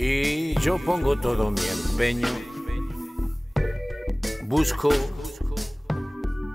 yo pongo todo mi empeño. Busco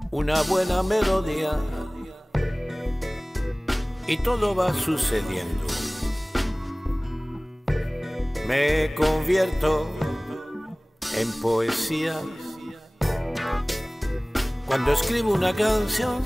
una buena melodía y todo va sucediendo. Me convierto en poesía cuando escribo una canción.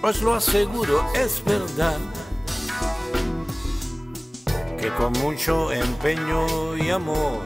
Os lo aseguro, es verdad que con mucho empeño y amor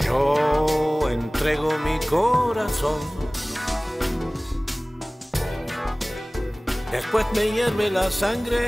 yo entrego mi corazón. Después me hierve la sangre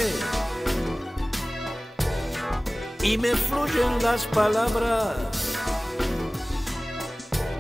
y me fluyen las palabras.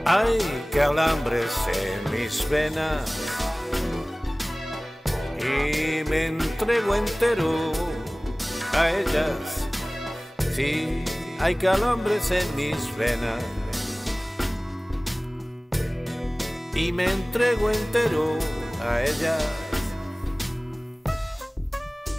Hay calambres en mis venas y me entrego entero a ellas. Sí, hay calambres en mis venas y me entrego entero a ellas.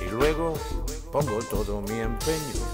Y luego pongo todo mi empeño.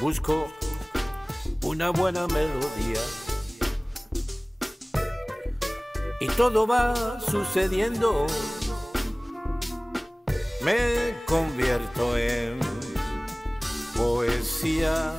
Busco una buena melodía. Y todo va sucediendo. Me convierto en poesía.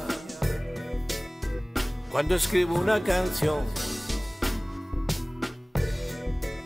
Cuando escribo una canción,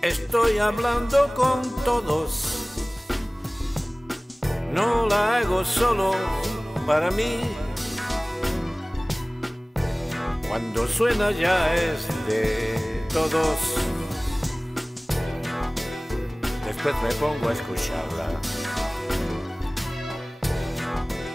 estoy hablando con todos. No la hago solo para mí. Cuando suena ya es de todos. Después me pongo a escucharla.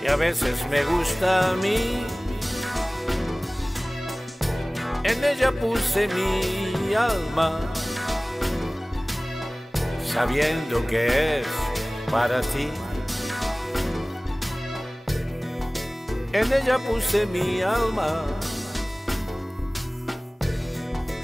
Y a veces me gusta a mí. En ella puse mi alma, sabiendo que es para ti. En ella puse mi alma,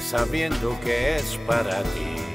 sabiendo que es para ti.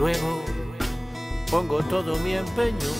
Luego pongo todo mi empeño,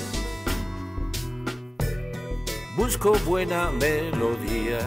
busco buena melodía.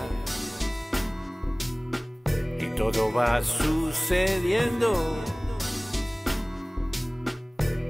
Y todo va sucediendo.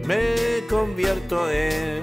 Me convierto en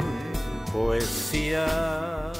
poesía.